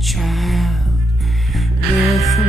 child.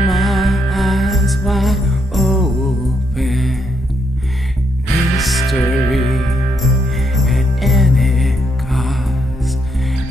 My eyes wide open. Mystery at any cost.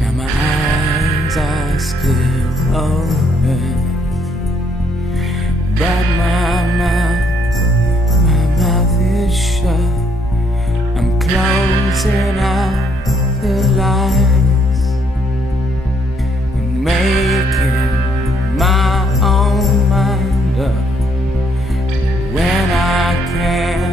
Now my eyes are still open. But my and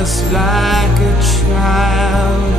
just like a child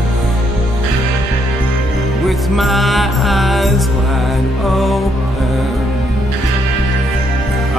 with my eyes wide open,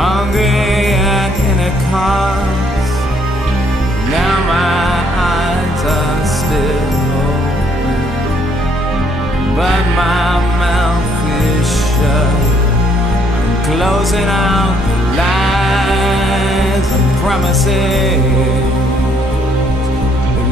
hungry and in a cause. Now my eyes are still open, but my mouth is shut. I'm closing out the lies and promises,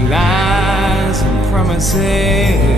lies and promises.